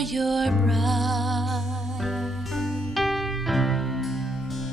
your bride,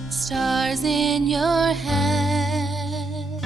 stars in your head,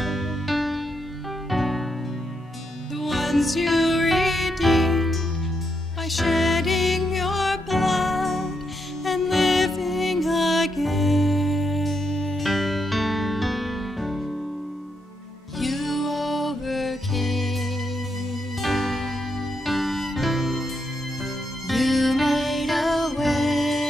the ones you redeemed by shedding.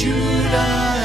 Judah.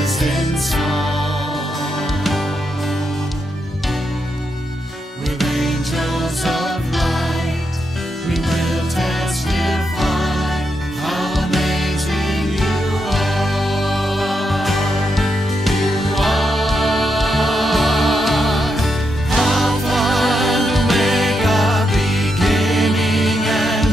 presence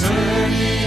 eternity